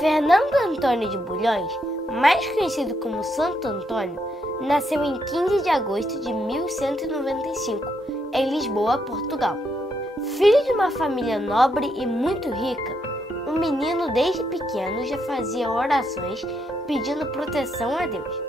Fernando Antônio de Bulhões, mais conhecido como Santo Antônio, nasceu em 15 de agosto de 1195, em Lisboa, Portugal. Filho de uma família nobre e muito rica, o menino desde pequeno já fazia orações pedindo proteção a Deus.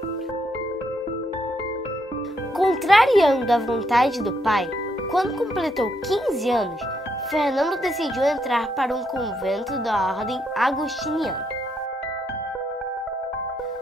Contrariando a vontade do pai, quando completou 15 anos, Fernando decidiu entrar para um convento da ordem agostiniana.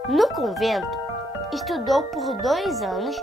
No convento, estudou por dois anos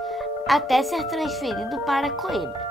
até ser transferido para Coimbra,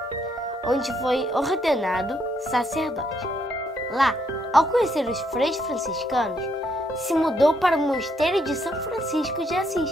onde foi ordenado sacerdote. Lá, ao conhecer os freios franciscanos, se mudou para o mosteiro de São Francisco de Assis,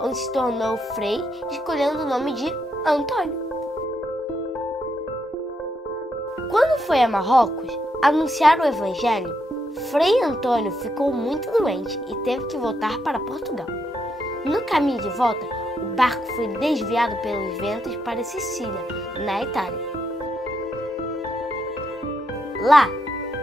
onde se tornou frei, escolhendo o nome de Antônio. Quando foi a Marrocos anunciar o evangelho, Frei Antônio ficou muito doente e teve que voltar para Portugal. No caminho de volta, o barco foi desviado pelos ventos para Sicília, na Itália. Lá,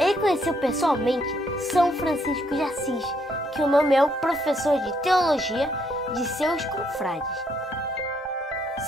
ele conheceu pessoalmente São Francisco de Assis, que o nomeou professor de teologia de seus confrades.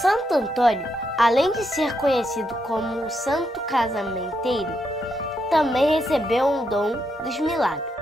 Santo Antônio, além de ser conhecido como o Santo Casamenteiro, também recebeu um dom dos milagres.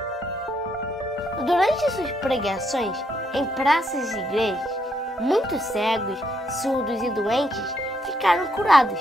Durante suas pregações em praças e igrejas, muitos cegos, surdos e doentes ficaram curados.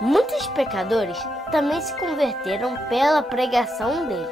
Muitos pecadores também se converteram pela pregação dele.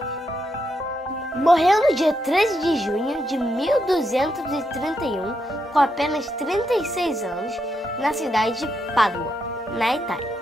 Morreu no dia 13 de junho de 1231, com apenas 36 anos, na cidade de Pádua, na Itália.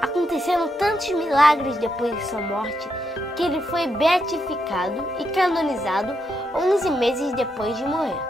Aconteceram tantos milagres depois de sua morte que ele foi beatificado e canonizado 11 meses depois de morrer.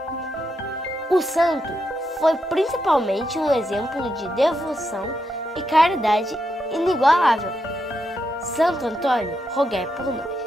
O santo foi principalmente um exemplo de devoção e caridade inigualável. Santo Antônio, rogai por nós.